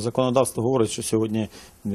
Законодавство говорить, що сьогодні е,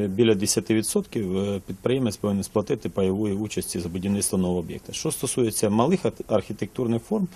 біля 10% е, підприємець повинен сплатити пайової участі за будівництво нового об'єкта. Що стосується малих архітектурних форм,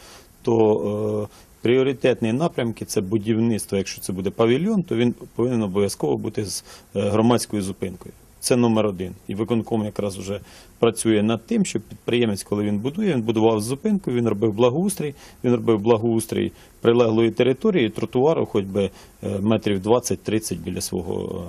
то е, пріоритетні напрямки це будівництво. Якщо це буде павільйон, то він повинен обов'язково бути з громадською зупинкою. Це номер один. І виконком якраз вже працює над тим, щоб підприємець, коли він будує, він будував зупинку, він робив благоустрій, він робив благоустрій прилеглої території, тротуару, хоч би е, метрів 20-30 біля свого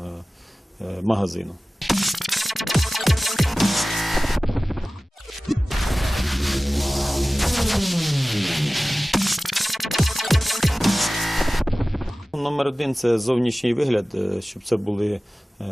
е, е, магазину. Номер один це зовнішній вигляд, е, щоб це були е,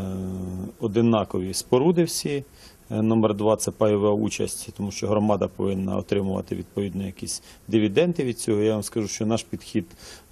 одинакові споруди всі. Е, Номер два це пайова участь, тому що громада повинна отримувати відповідно якісь дивіденди від цього. Я вам скажу, що наш підхід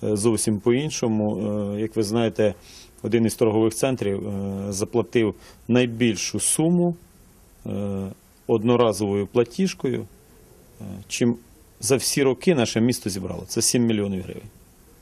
зовсім по-іншому. Як ви знаєте, один із торгових центрів заплатив найбільшу суму одноразовою платіжкою, чим за всі роки наше місто зібрало. Це 7 мільйонів гривень.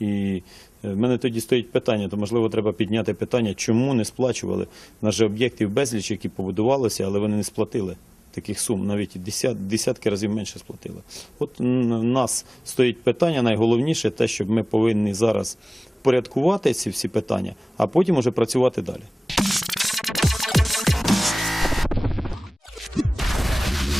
І е, в мене тоді стоїть питання, то можливо треба підняти питання, чому не сплачували на же об'єктів безліч, які побудувалися, але вони не сплатили таких сум, навіть десят, десятки разів менше сплатили. От в нас стоїть питання, найголовніше те, щоб ми повинні зараз порядкувати ці всі питання, а потім уже працювати далі.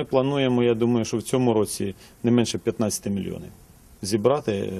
Ми плануємо, я думаю, що в цьому році не менше 15 мільйонів зібрати е,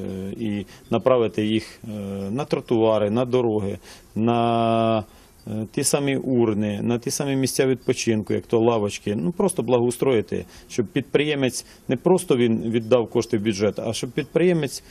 і направити їх е, на тротуари, на дороги, на е, ті самі урни, на ті самі місця відпочинку, як то лавочки. Ну просто благоустроїти, щоб підприємець не просто він віддав кошти в бюджет, а щоб підприємець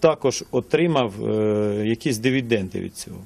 також отримав якісь дивіденди від цього.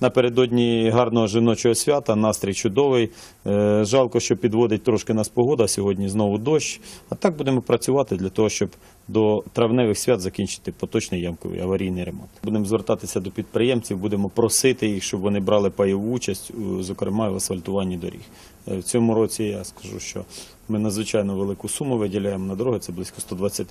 Напередодні гарного жіночого свята, настрій чудовий. Е, Жалко, що підводить трошки нас погода. Сьогодні знову дощ. А так будемо працювати для того, щоб до травневих свят закінчити поточний ямковий аварійний ремонт. Будемо звертатися до підприємців, будемо просити їх, щоб вони брали пайову участь, зокрема в асфальтуванні доріг. Е, В цьому році я скажу, що ми надзвичайно велику суму виділяємо на дороги, це близько 120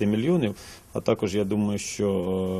мільйонів. А також я думаю, що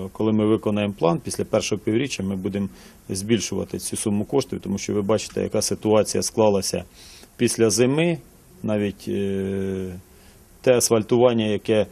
е, коли ми виконаємо план, після першого півріччя ми будемо збільшувати цю суму коштів, тому що ви бачите, яка ситуація склалася після зими, навіть е, те асфальтування, яке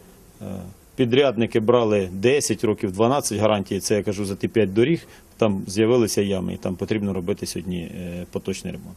підрядники брали 10 років, 12 гарантій, це я кажу за ті 5 доріг, там з'явилися ями, і там потрібно робити сьогодні е, поточний ремонт.